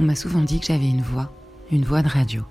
On m'a souvent dit que j'avais une voix, une voix de radio.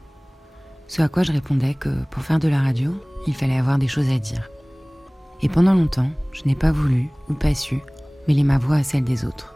Ce à quoi je répondais que pour faire de la radio, il fallait avoir des choses à dire. Et pendant longtemps, je n'ai pas voulu ou pas su mêler ma voix à celle des autres.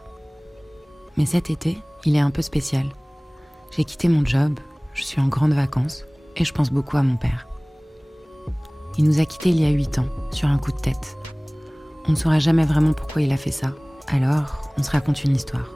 Mais cet été, il est un peu spécial. J'ai quitté mon job, je suis en grande vacances et je pense beaucoup à mon père. Il nous a quittés il y a huit ans, sur un coup de tête. On ne saura jamais vraiment pourquoi il a fait ça, alors on se raconte une histoire.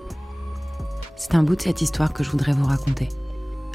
C'est un bout de cette histoire que je voudrais vous raconter,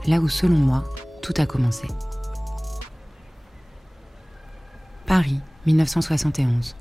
là où selon moi, tout a commencé. Paris, 1971.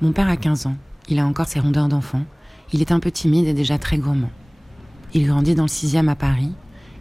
Mon père a 15 ans, il a encore ses rondeurs d'enfant, il est un peu timide et déjà très gourmand. Il grandit dans le 6e à Paris,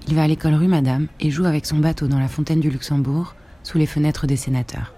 il va à l'école rue Madame et joue avec son bateau dans la fontaine du Luxembourg, sous les fenêtres des sénateurs.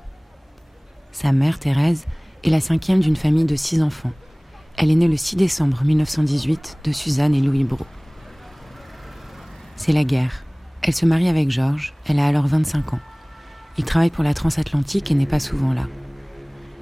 Sa mère, Thérèse, est la cinquième d'une famille de six enfants. Elle est née le 6 décembre 1918 de Suzanne et Louis Brault. C'est la guerre. Elle se marie avec Georges, elle a alors 25 ans. Il travaille pour la transatlantique et n'est pas souvent là.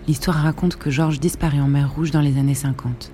L'histoire raconte que Georges disparaît en mer Rouge dans les années 50.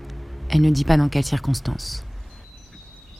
Elle ne dit pas dans quelles circonstances.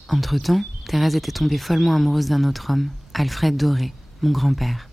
Entre-temps, Thérèse était tombée follement amoureuse d'un autre homme, Alfred Doré, mon grand-père.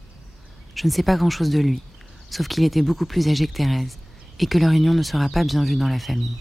Je ne sais pas grand-chose de lui, sauf qu'il était beaucoup plus âgé que Thérèse, et que leur union ne sera pas bien vue dans la famille.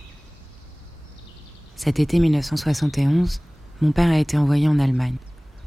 Cet été 1971, mon père a été envoyé en Allemagne.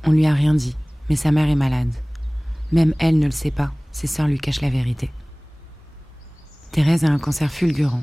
On lui a rien dit, mais sa mère est malade. Même elle ne le sait pas, ses sœurs lui cachent la vérité. Thérèse a un cancer fulgurant.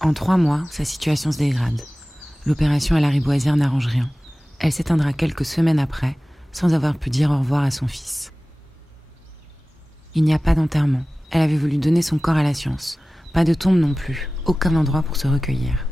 En trois mois, sa situation se dégrade. L'opération à la riboisière n'arrange rien. Elle s'éteindra quelques semaines après, sans avoir pu dire au revoir à son fils. Il n'y a pas d'enterrement. Elle avait voulu donner son corps à la science. Pas de tombe non plus, aucun endroit pour se recueillir.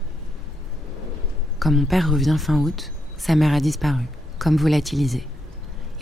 Quand mon père revient fin août, sa mère a disparu, comme volatilisée.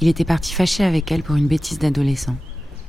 Il était parti fâché avec elle pour une bêtise d'adolescent.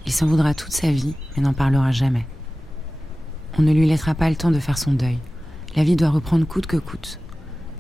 Il s'en voudra toute sa vie, mais n'en parlera jamais. On ne lui laissera pas le temps de faire son deuil. La vie doit reprendre coûte que coûte.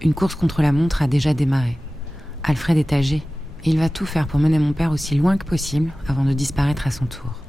Une course contre la montre a déjà démarré. Alfred est âgé, et il va tout faire pour mener mon père aussi loin que possible avant de disparaître à son tour.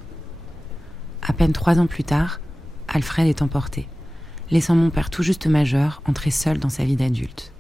À peine trois ans plus tard, Alfred est emporté, laissant mon père tout juste majeur entrer seul dans sa vie d'adulte.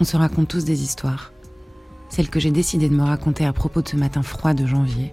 On se raconte tous des histoires. Celle que j'ai décidé de me raconter à propos de ce matin froid de janvier,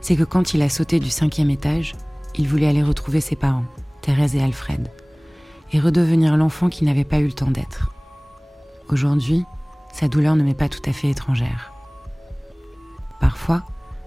c'est que quand il a sauté du cinquième étage, il voulait aller retrouver ses parents, Thérèse et Alfred, et redevenir l'enfant qui n'avait pas eu le temps d'être. Aujourd'hui, sa douleur ne m'est pas tout à fait étrangère. Parfois,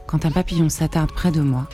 quand un papillon s'attarde près de moi,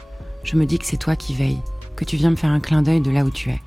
je me dis que c'est toi qui veilles, que tu viens me faire un clin d'œil de là où tu es.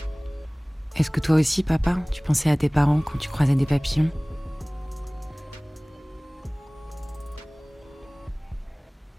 Est-ce que toi aussi, papa, tu pensais à tes parents quand tu croisais des papillons?